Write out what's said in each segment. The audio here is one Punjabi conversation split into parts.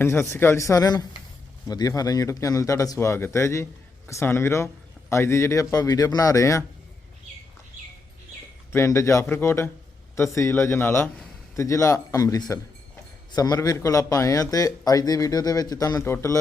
ਹਾਂਜੀ, ਸਤਿ ਸ਼੍ਰੀ ਅਕਾਲ ਜੀ ਸਾਰਿਆਂ ਨੂੰ। ਵਧੀਆ ਫਾਰਮ YouTube ਚੈਨਲ ਤੁਹਾਡਾ ਸਵਾਗਤ ਹੈ ਜੀ। ਕਿਸਾਨ ਵੀਰੋ, ਅੱਜ ਦੀ ਜਿਹੜੀ ਆਪਾਂ ਵੀਡੀਓ ਬਣਾ ਰਹੇ ਆ ਪਿੰਡ ਜਾਫਰਕੋਟ, ਤਹਿਸੀਲ ਅਜਨਾਲਾ ਤੇ ਜ਼ਿਲ੍ਹਾ ਅੰਮ੍ਰਿਤਸਰ। ਸਮਰਵੀਰ ਕੋਲ ਆਪਾਂ ਆਏ ਆ ਤੇ ਅੱਜ ਦੀ ਵੀਡੀਓ ਦੇ ਵਿੱਚ ਤੁਹਾਨੂੰ ਟੋਟਲ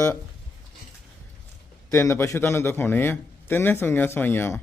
ਤਿੰਨ ਪਸ਼ੂ ਤੁਹਾਨੂੰ ਦਿਖਾਉਣੇ ਆ। ਤਿੰਨੇ ਸੂਈਆਂ ਸਵਾਈਆਂ ਵਾ।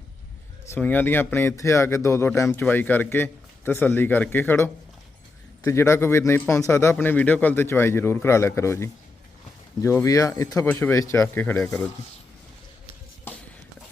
ਸੂਈਆਂ ਦੀਆਂ ਆਪਣੇ ਇੱਥੇ ਆ ਕੇ ਦੋ ਦੋ ਟਾਈਮ ਚਵਾਈ ਕਰਕੇ ਤਸੱਲੀ ਕਰਕੇ ਖੜੋ। ਤੇ ਜਿਹੜਾ ਕੋਈ ਵੀਰ ਨਹੀਂ ਪਹੁੰਚ ਸਕਦਾ ਆਪਣੇ ਵੀਡੀਓ ਕਾਲ ਤੇ ਚਵਾਈ ਜ਼ਰੂਰ ਕਰਾ ਲਿਆ ਕਰੋ ਜੀ। ਜੋ ਵੀ ਆ ਇੱਥੋਂ ਪਸ਼ੂ ਵੇਚ ਚਾ ਕੇ ਖੜਿਆ ਕਰੋ ਜੀ।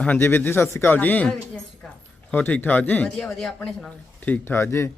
ਹਾਂਜੀ ਵੀਰ ਜੀ ਸਤਿ ਸ਼੍ਰੀ ਅਕਾਲ ਜੀ। ਹੋ ਠੀਕ ਠਾਕ ਜੀ? ਵਧੀਆ ਵਧੀਆ ਆਪਣੇ ਸੁਣਾਓ? ਠੀਕ ਠਾਕ ਜੀ।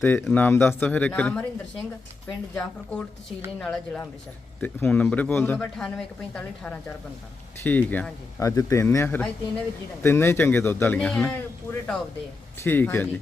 ਤੇ ਨਾਮ ਦੱਸ ਦੋ ਫਿਰ ਇੱਕ ਨਾਮ ਹਰਿੰਦਰ ਸਿੰਘ ਪਿੰਡ ਜਾਫਰਕੋਟ ਤਹਿਸੀਲ ਨਾਲਾ ਜ਼ਿਲ੍ਹਾ ਅੰਮ੍ਰਿਤਸਰ। ਤੇ ਫੋਨ ਨੰਬਰ ਹੀ ਬੋਲ ਦੋ ਨੰਬਰ 9845418415 ਠੀਕ ਹੈ। ਅੱਜ ਤਿੰਨ ਆ ਫਿਰ। ਅੱਜ ਤਿੰਨੇ ਵਿੱਚ ਹੀ ਤਿੰਨੇ ਹੀ ਚੰਗੇ ਦੁੱਧ ਵਾਲੀਆਂ ਹਨਾ? ਪੂਰੇ ਟੌਪ ਦੇ ਆ। ਠੀਕ ਹੈ। ਜੀ।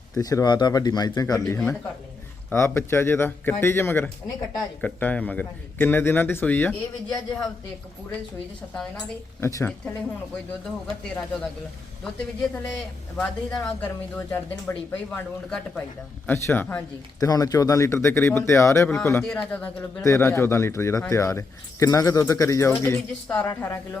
ਤੇ ਸ਼ੁਰੂਆਤ ਆ ਵੱਡੀ ਮਾਈ ਤੋਂ ਕਰ ਲਈ ਲਈ। ਆ ਬੱਚਾ ਜਿਹਦਾ ਕੱਟੀ ਜੇ ਮਗਰ? ਇਹਨੇ ਕੱਟਾ ਜੀ। ਕੱਟਾ ਹੈ ਮਗਰ। ਹਾਂਜੀ। ਕਿੰਨੇ ਦਿਨਾਂ ਦੀ ਸੂਈ ਆ? ਇਹ ਵਿਜਿਆ ਜੇ ਹਫ਼ਤੇ ਇੱਕ ਪੂਰੇ ਸੂਈ ਦੇ ਸੱਤਾਂ ਦਿਨਾਂ ਦੇ। ਅੱਛਾ। ਥੱਲੇ ਹੁਣ ਕੋਈ ਦੁੱਧ ਹੋਊਗਾ 13 14 ਕਿਲੋ। ਦੁੱਧ ਤੇ ਵਿਜੇ ਥੱਲੇ ਵੱਧ ਹੀ ਦਾ ਗਰਮੀ 2-4 ਦਿਨ ਬੜੀ ਪਈ ਵੰਡ ਵੁੰਡ ਘੱਟ ਪਾਈਦਾ ਅੱਛਾ। ਹਾਂਜੀ। ਤੇ ਹੁਣ 14 ਲੀਟਰ ਦੇ ਕਰੀਬ ਤਿਆਰ ਹੈ ਬਿਲਕੁਲ? 13 14 ਕਿਲੋ ਬਿਲਕੁਲ 13 ਤਿਆਰ। 14 ਲੀਟਰ ਜਿਹੜਾ ਤਿਆਰ ਹੈ। ਕਿੰਨਾ ਕੁ ਦੁੱਧ ਕਰੀ ਜਾਊਗੀ? ਵਿੱਚ 17 18 ਕਿਲੋ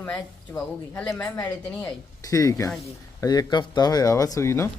ਮੈਂ ਚਵਾਉਗੀ ਹਲੇ ਮੈਂ ਮੈਲੇ ਤੇ ਨਹੀਂ ਆਈ। ਠੀਕ ਹੈ। ਹਾਂਜੀ। ਅਜੇ ਇੱਕ ਹਫਤਾ ਹੋਇਆ ਵਾ ਸੂਈ ਨੂੰ।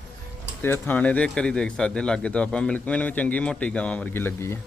ਤੇ ਆਹ ਥਾਣੇ ਦੇ ਕਰੀ ਦੇਖ ਸਕਦੇ, ਲਾਗੇ ਤੋਂ ਆਪਾਂ। ਮਿਲਕਮੈਨ ਵੀ ਚੰਗੀ ਮੋਟੀ ਗਾਵਾਂ ਵਰਗੀ ਲੱਗੀ ਹੈ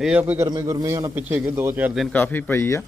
ਇਹ ਆ ਵੀ ਗਰਮੀ ਗੁਰਮੀ ਹੁਣ ਪਿੱਛੇ ਗਏ 2-4 ਦਿਨ ਕਾਫੀ ਪਈ ਆ।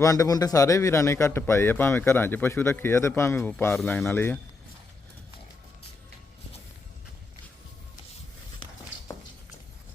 ਵੰਡ ਵੁੰਡ ਸਾਰੇ ਵੀਰਾਂ ਨੇ ਘੱਟ ਪਾਏ ਆ, ਭਾਵੇਂ ਘਰਾਂ 'ਚ ਪਸ਼ੂ ਰੱਖੇ ਆ ਤੇ ਭਾਵੇਂ ਵਪਾਰ ਲੈਣ ਵਾਲੇ ਆ।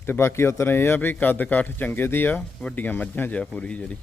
ਤੇ ਬਾਕੀ ਉਤਰ ਇਹ ਆ ਵੀ ਕੱਦ ਕਾਠ ਚੰਗੇ ਦੀ ਆ, ਵੱਡੀਆਂ ਮੱਝਾਂ ਜਿਆ ਪੂਰੀ ਜਿਹੜੀ।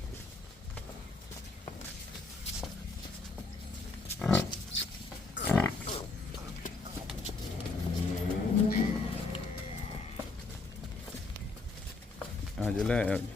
ਅੱਜ ਲੈ ਆਇਓ ਜੀ।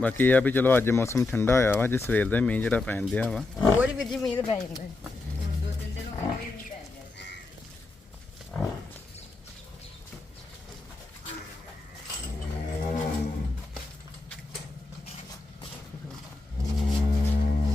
ਬਾਕੀ ਇਹ ਆ ਵੀ ਚਲੋ ਅੱਜ ਮੌਸਮ ਠੰਡਾ ਹੋਇਆ ਵਾ ਅੱਜ ਸਵੇਰ ਦਾ ਹੀ ਮੀਂਹ ਜਿਹੜਾ ਪੈਣ ਦਿਆ ਵਾ ਰੋਜ਼ ਵੀਰ ਜੀ ਮੀਂਹ ਪੈ ਜਾਂਦਾ ਹੈ। ਦੋ ਤਿੰਨ ਦਿਨ ਹੋ ਗਏ ਮੀਂਹ ਪੈ ਗਿਆ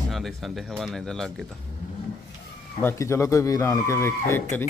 ਆ ਦੇ ਸੰਦੇ ਹਵਾਨੇ ਦਾ ਲੱਗੇ ਤਾਂ ਬਾਕੀ ਚਲੋ ਕੋਈ ਵੀਰ ਆਣ ਕੇ ਵੇਖੇ ਇੱਕ ਵਾਰੀ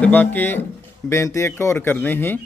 ਤੇ ਬਾਕੀ ਬੇਨਤੀ ਇੱਕ ਹੋਰ ਕਰਨੀ ਸੀ।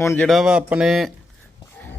ਹੁਣ ਜਿਹੜਾ ਵਾ ਆਪਣੇ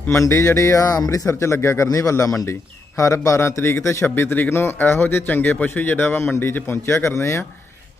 ਮੰਡੀ ਜਿਹੜੀ ਆ ਅੰਮ੍ਰਿਤਸਰ ਚ ਲੱਗਿਆ ਕਰਨੀ ਵੱਲਾ ਮੰਡੀ। ਹਰ 12 ਤਰੀਕ ਤੇ 26 ਤਰੀਕ ਨੂੰ ਇਹੋ ਜਿਹੇ ਚੰਗੇ ਪਸ਼ੂ ਜਿਹੜਾ ਵਾ ਮੰਡੀ 'ਚ ਪਹੁੰਚਿਆ ਕਰਨੇ ਆ।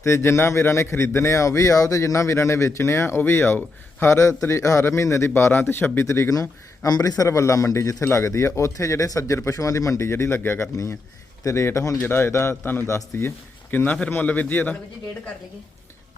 ਤੇ ਜਿੰਨਾ ਵੀਰਾਂ ਨੇ ਖਰੀਦਣੇ ਆ ਉਹ ਵੀ ਆਓ ਤੇ ਜਿੰਨਾ ਵੀਰਾਂ ਨੇ ਵੇਚਣੇ ਆ ਉਹ ਵੀ ਆਓ। ਹਰ ਹਰ ਮਹੀਨੇ ਦੀ 12 ਤੇ 26 ਤਰੀਕ ਨੂੰ ਅੰਮ੍ਰਿਤਸਰ ਵੱਲਾ ਮੰਡੀ ਜਿੱਥੇ ਲੱਗਦੀ ਆ ਉੱਥੇ ਜਿਹੜੇ ਸੱਜਰ ਪਸ਼ੂਆਂ ਦੀ ਮੰਡੀ ਜਿਹੜੀ ਲੱਗਿਆ ਕਰਨੀ ਆ। ਤੇ ਰੇਟ ਹੁਣ ਜਿਹੜਾ ਇਹਦਾ ਤੁਹਾਨੂੰ ਦੱਸ ਦਈਏ। ਕਿੰਨਾ ਫਿਰ ਮੁੱਲ ਵੀਰ ਜੀ ਇਹਦਾ?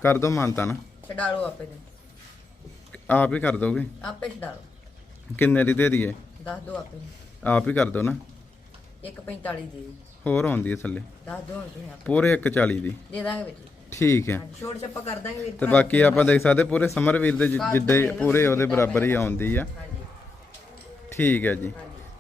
ਕਰ ਦੋ ਮਾਨਤਾ ਨਾ। ਛਡਾ ਲਓ ਆਪੇ ਦੇ। ਆਪ ਹੀ ਕਰ ਦੋਗੇ? ਆਪੇ ਛਡਾ ਲਓ ਕਿੰਨੇ ਦੀ ਦੇ ਦਈਏ? ਦੱਸ ਦਿਓ ਆਪੇ। ਆਪ ਹੀ ਕਰ ਦੋ ਨਾ। 145 ਦੇ। ਦਿਓ। ਹੋਰ ਆਉਂਦੀ ਹੈ ਥੱਲੇ। ਦੱਸ ਦਿਓ ਹੁਣ ਤੁਸੀਂ ਆਪੇ। ਪੂਰੇ 140 ਦੀ। ਦੇ ਦਾਂਗੇ ਵੀਰ ਜੀ। ਠੀਕ ਹੈ। ਹਾਂਜੀ ਛੋੜ ਛੱਪਾ ਕਰ ਦਾਂਗੇ ਵੀਰ ਤੇ ਭਰਾ। ਬਾਕੀ ਆਪਾਂ ਦੇਖ ਸਕਦੇ ਪੂਰੇ ਸਮਰ ਵੀਰ ਦੇ ਜਿ- ਪੂਰੇ ਉਹਦੇ ਬਰਾਬਰ ਹੀ ਆਉਂਦੀ ਆ। ਹਾਂਜੀ। ਠੀਕ ਹੈ ਜੀ।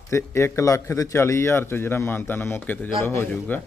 ਤੇ 1 ਲੱਖ ਤੇ 40 ਹਜ਼ਾਰ ਚ ਜਿਹੜਾ ਮਾਨਤਾ ਨਾ ਮੌਕੇ ਤੇ ਚਲੋ ਹੋ ਜਾਊਗਾ।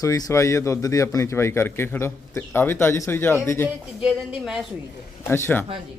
ਸੂਈ ਸਵਾਈ ਇਹ ਦੁੱਧ ਦੀ ਆਪਣੀ ਚਵਾਈ ਕਰਕੇ ਖੜੋ। ਤੇ ਆ ਵੀ ਤਾਜੀ ਸੂਈ ਵੀ ਜੀ? ਤੀਜੇ ਦਿਨ ਦੀ ਮੈਂ ਸੂਈ ਜੀ ਅੱਛਾ। ਹਾਂਜੀ।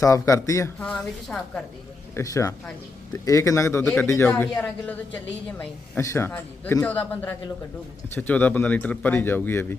ਸਾਫ਼ ਕਰਤੀ ਆ? ਹਾਂ ਵਿੱਚ ਸਾਫ਼ ਕਰ ਦੀ ਜੀ ਅੱਛਾ। ਹਾਂਜੀ। ਤੇ ਇਹ ਕਿੰਨਾ ਕੁ ਦੁੱਧ ਕੱਢੀ ਜਾਊਗੀ? 11 ਕਿਲੋ ਤੋਂ ਚੱਲੀ ਜੇ ਮੈਂ ਅੱਛਾ। ਹਾਂਜੀ ਦੁੱਧ ਕਿੰਨ- 14 15 ਕਿਲੋ ਕੱਢੂਗੀ। ਅੱਛਾ 14 15 ਲੀਟਰ ਭਰੀ ਜਾਊਗੀ ਇਹ ਵੀ।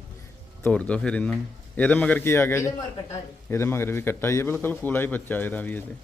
ਤੋੜ ਦੋ ਫਿਰ ਇਹਨਾਂ ਨੂੰ। ਇਹਦੇ ਮਗਰ ਕੀ ਆ ਗਿਆ ਜੀ? ਇਹਦੇ ਮਰ ਕੱਟਾ ਜੀ। ਇਹਦੇ ਮਗਰ ਵੀ ਕੱਟਾ ਹੀ ਹੈ ਬਿਲਕੁਲ ਕੂਲਾ ਹੀ ਬੱਚਾ ਇਹਦਾ ਵੀ ਇਹਦੇ।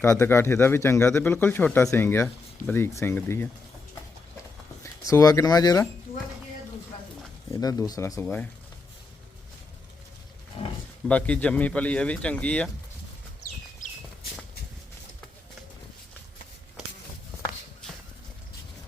ਕੱਦ ਕਾਠ ਇਹਦਾ ਵੀ ਚੰਗਾ ਤੇ ਬਿਲਕੁਲ ਛੋਟਾ ਸਿੰਘ ਆ ਬਰੀਕ ਸਿੰਘ ਦੀ ਆ। ਸੂਆ ਕਿਨਵਾ ਜੀ ਇਹਦਾ? ਇਹਦਾ ਦੂਸਰਾ ਸੂਆ ਹੈ। ਬਾਕੀ ਜੰਮੀ ਪਲੀ ਇਹ ਵੀ ਚੰਗੀ ਆ।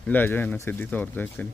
ਲੈ ਜਾਓ ਇਹਨਾਂ ਸਿੱਧੀ ਤੌਰ ਤੇ ਇੱਕ ਵਾਰੀ।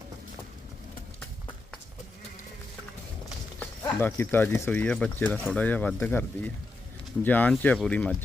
ਬਾਕੀ ਤਾਜੀ ਸੋਈ ਹੈ ਬੱਚੇ ਦਾ ਥੋੜਾ ਜਿਹਾ ਵੱਧ ਕਰਦੀ ਹੈ ਜਾਨ ਚ ਹੈ ਪੂਰੀ ਮੱਝ।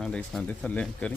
ਆ ਦੇਖ ਸਕਦੇ ਥੱਲੇ ਕਰੀ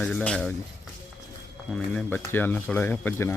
ਅੱਜ ਲੈ ਆਓ ਜੀ, ਹੁਣ ਇਹਨੇ ਬੱਚੇ ਵਾਲ ਨੂੰ ਥੋੜਾ ਜਿਹਾ ਭੱਜਣਾ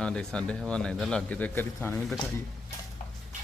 ਹੈ ਆ ਦੇਖ ਸਕਦੇ ਹਵਾਨੇ ਦਾ ਲੱਗੇ ਤੇ ਕਰੀ ਥਾਣੇ ਵੀ ਦਿਖਾਈਏ।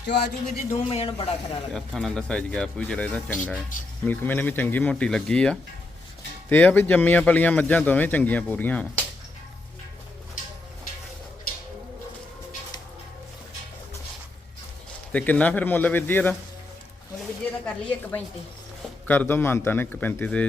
ਚਵਾ ਚੂ ਵੀ ਜੀ ਦੋ ਮੇਨ ਬੜਾ ਖਰਾ ਲੱਗਾ। ਨਾਲ ਦਾ ਸਾਈਜ਼ ਗੈਪ ਵੀ ਜਿਹੜਾ ਇਹਦਾ ਚੰਗਾ ਹੈ। ਮਿਲਕ ਮੈਨੇ ਵੀ ਚੰਗੀ ਮੋਟੀ ਲੱਗੀ ਆ। ਤੇ ਇਹ ਆ ਵੀ ਜੰਮੀਆਂ ਪਲੀਆਂ ਮੱਝਾਂ ਦੋਵੇਂ ਚੰਗੀਆਂ ਪੂਰੀਆਂ ਵਾ। ਤੇ ਕਿੰਨਾ ਫਿਰ ਮੁੱਲ ਵੀਰ ਜੀ ਇਹਦਾ? ਹੁਣ ਵੀ ਜੀ ਇਹਦਾ ਕਰ ਲਈ 1.35 ਕਰ ਦੋ ਮਾਨਤਾ ਨੇ 135 ਦੇ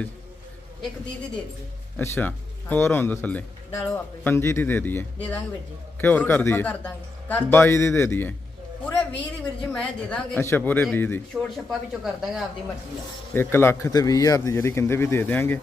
130 ਦੀ ਦੇ ਦਈਏ ਅੱਛਾ। ਹੋਰ ਹੋਣ ਦੋ ਥੱਲੇ ਡਾਲੋ ਆਪੇ। 25 ਦੀ ਦੇ ਦਈਏ। ਦੇ ਦਾਂਗੇ ਵੀਰ ਜੀ। ਕਿ ਹੋਰ ਕਰ ਦਈਏ? ਕਰ ਦਾਂਗੇ। ਕਰ ਦਿਓ। 22 ਦੀ ਦੇ ਦਈਏ। ਪੂਰੇ 20 ਦੀ ਵੀਰ ਜੀ ਮੈਂ ਦੇ ਦਾਂਗੇ। ਅੱਛਾ, ਪੂਰੇ ਤੇ 20 ਦੀ। ਛੋਟ ਛੱਪਾ ਵਿੱਚੋਂ ਕਰ ਦਾਂਗੇ ਆਪਦੀ ਮਰਜ਼ੀ ਦਾ 1 ਲੱਖ ਤੇ 20 ਹਜ਼ਾਰ ਦੀ ਜਿਹੜੀ ਕਹਿੰਦੇ ਵੀ ਦੇ ਦੇਾਂਗੇ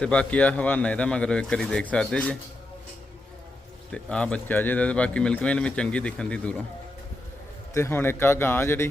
ਤੇ ਬਾਕੀ ਆ ਹਵਾਨਾ ਇਹਦਾ ਮਗਰ ਇੱਕ ਵਾਰੀ ਦੇਖ ਸਕਦੇ ਜੇ। ਤੇ ਆ ਬੱਚਾ ਜੇ ਤੇ ਬਾਕੀ ਮਿਲਕਵੇਨ ਵੀ ਚੰਗੀ ਦਿਖਣ ਦੀ ਦੂਰੋਂ। ਤੇ ਹੁਣ ਇੱਕ ਆ ਗਾਂ ਜਿਹੜੀ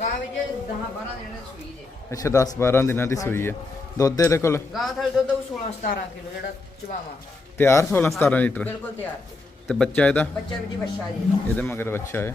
ਗਾਂ ਵਿੱਚ 10 12 ਦਿਨ ਦੀ ਸੂਈ ਜੇ। ਅੱਛਾ 10 12 ਦਿਨਾਂ ਦੀ ਸੂਈ ਹੈ। ਦੁੱਧ ਇਹਦੇ ਕੋਲ? ਗਾਂ ਥਲ ਦੁੱਧ ਉਹ 16 17 ਕਿਲੋ ਜਿਹੜਾ ਚਵਾਵਾ। ਤਿਆਰ 16 17 ਲੀਟਰ? ਬਿਲਕੁਲ ਤਿਆਰ। ਤੇ ਬੱਚਾ ਇਹਦਾ? ਬੱਚਾ ਵੀ ਜੀ ਬੱਚਾ ਜੀ। ਇਹਦਾ। ਇਹਦੇ ਮਗਰ ਬੱਚਾ ਹੈ।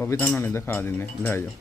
ਉਹ ਵੀ ਤੁਹਾਨੂੰ ਨਹੀਂ ਦਿਖਾ ਦਿੰਨੇ ਲੈ ਜਾਓ।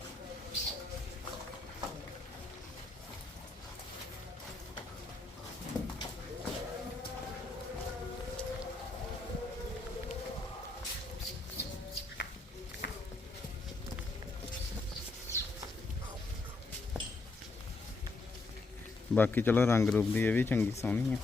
ਬਾਕੀ ਚਲੋ ਰੰਗ ਰੂਪ ਦੀ ਇਹ ਵੀ ਚੰਗੀ ਸੋਹਣੀ ਹੈ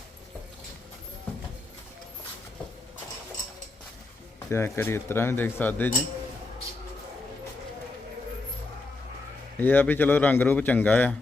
ਤੇ ਆ ਕਰੀ ਇਤਰਾ ਵੀ ਦੇਖ ਸਕਦੇ ਜੀ। ਇਹ ਆ ਵੀ ਚਲੋ ਰੰਗ ਰੂਪ ਚੰਗਾ ਆ।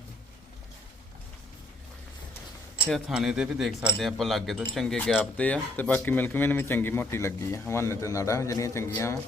ਤੇ ਥਾਣੇ ਤੇ ਵੀ ਦੇਖ ਸਕਦੇ ਆਪਾਂ ਲਾਗੇ ਤੋਂ ਚੰਗੇ ਗੈਪ ਤੇ ਆ। ਤੇ ਬਾਕੀ ਮਿਲਕ ਮੈਨ ਵੀ ਚੰਗੀ ਮੋਟੀ ਲੱਗੀ ਆ। ਹਵਾਨੇ ਤੇ ਨਾੜਾ ਜਿਹੜੀਆਂ ਚੰਗੀਆਂ ਵਾ।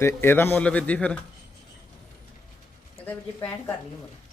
ਤੇ ਇਹਦਾ ਮੁੱਲ ਵੀ ਫਿਰ? ਇਹਦਾ ਵੀ 65 ਕਰ ਲਈ ਮੁੱਲ।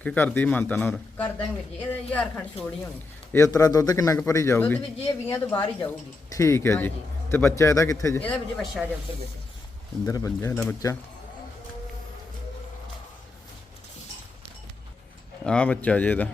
ਕੀ ਕਰਦੀ ਮੰਨਤਾ ਨਾ ਹੋਰ? ਕਰ ਦਾਂਗੇ ਜੀ ਇਹਦਾ ਹਜ਼ਾਰ ਖੰਡ ਛੋੜ ਹੋਣੀ। ਇਹ ਉਤਰਾ ਦੁੱਧ ਕਿੰਨਾ ਕੁ ਭਰੀ ਦੁੱਧ ਜਾਊਗੀ ਵੀ ਜੀ ਇਹ 20 ਤੋਂ ਬਾਹਰ ਹੀ ਜਾਊਗੀ। ਠੀਕ ਹੈ ਜੀ। ਹਾਂਜੀ। ਤੇ ਬੱਚਾ ਇਹਦਾ ਕਿੱਥੇ ਜੀ? ਇਹਦਾ ਵੀ ਜੀ ਬੱਚਾ ਜੇ ਉੱਤੇ ਜੇ ਇੱਧਰ ਬੱਜਾ ਇਹਦਾ ਬੱਚਾ। ਆ ਬੱਚਾ ਜੇ ਇਹਦਾ।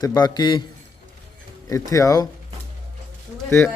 ਤੇ ਬਾਕੀ ਇੱਥੇ ਆਓ। ਤੇ-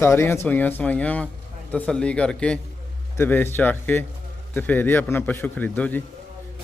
ਸਾਰੀਆਂ ਸੂਈਆਂ ਸਵਾਈਆਂ ਵਾ ਤਸੱਲੀ ਕਰਕੇ ਤੇ ਵੇਚ ਚਾਖ ਕੇ। ਤੇ ਫੇਰ ਹੀ ਆਪਣਾ ਪਸ਼ੂ ਖਰੀਦੋ ਜੀ।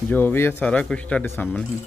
ਜੋ ਵੀ ਹੈ ਸਾਰਾ ਕੁਝ ਤੁਹਾਡੇ ਸਾਹਮਣੇ। ਹੀ